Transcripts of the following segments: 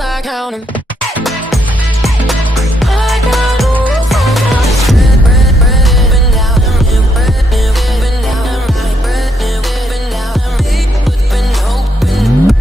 I count 'em. I got moves, I count 'em. Bread, bread, bread, up and down, and bread, and up and down, and right, bread, and up and down, and big, open, open.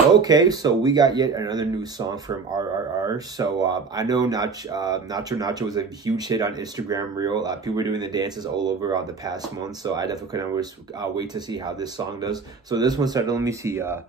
Okay, so we got yet another new song from RRR. So uh, I know uh, Nacho Nacho was a huge hit on Instagram Reel. Uh, people were doing the dances all over on the past month, so I definitely couldn't uh, wait to see how this song does. So this one started, let me see, uh,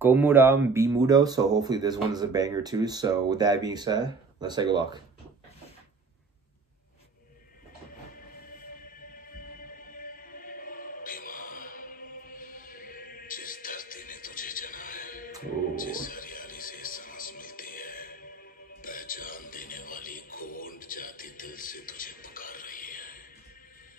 Komuram Bheemudo. So hopefully this one is a banger too. So with that being said, let's take a look.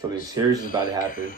So this series is about to happen.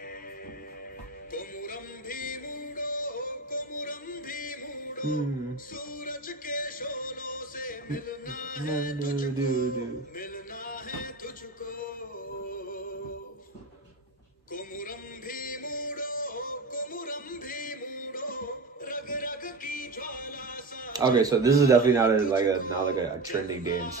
Okay, so this is definitely not a, like a not like a, a trending dance.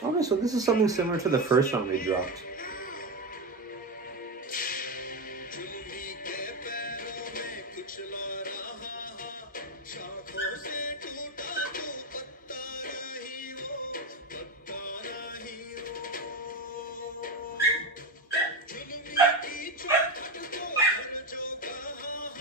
Okay, so this is something similar to the first song they dropped.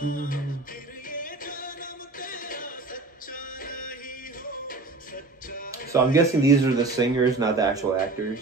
Mm-hmm. So I'm guessing these are the singers, not the actual actors.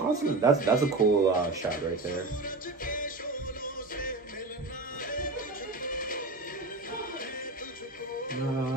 Awesome. That's that's a cool uh, shot right there. Uh,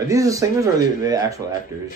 are these the singers or are they the actual actors?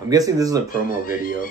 I'm guessing this is a promo video.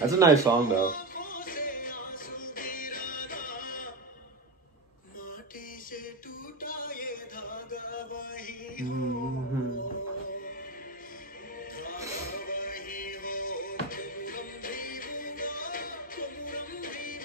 That's a nice song though. माटी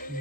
This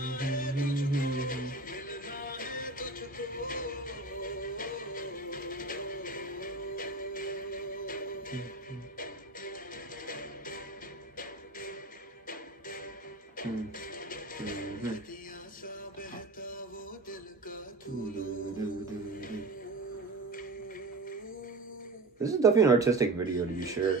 is definitely an artistic video to be sure.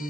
No,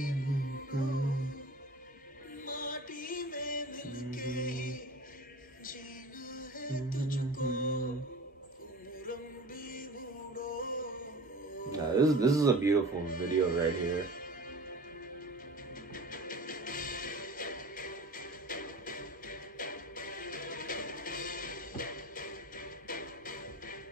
this is this is a beautiful video right here.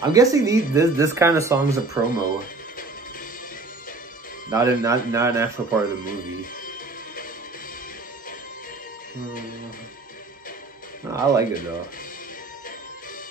I'm guessing these, this this kind of song is a promo, not a not not an actual part of the movie. Hmm. No, I like it though.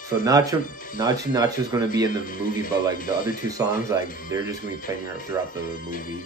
So Nacho Nacho Nacho's gonna be in the movie, but like the other two songs, like they're just gonna be playing throughout the movie.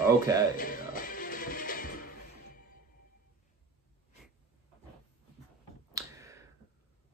Okay. uh,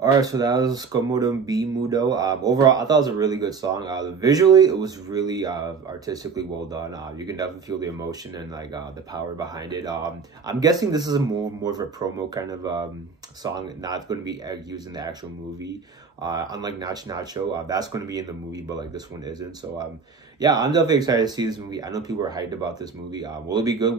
All right, so that was Komuram Bheemudo. Um, overall, I thought it was a really good song. Uh, visually, it was really uh, artistically well done. Uh, you can definitely feel the emotion and like uh, the power behind it. Um, I'm guessing this is a more more of a promo kind of um, song, not going to be uh, used in the actual movie. Uh, unlike Nach Nacho, uh, that's going to be in the movie, but like this one isn't. So um, yeah, I'm definitely excited to see this movie. I know people are hyped about this movie. Uh, will it be good?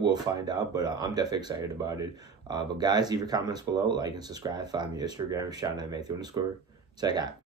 We'll find out, but uh, I'm definitely excited about it. Uh, but guys, leave your comments below, like and subscribe. Follow me on Instagram, Shawn Mathew underscore. Check out.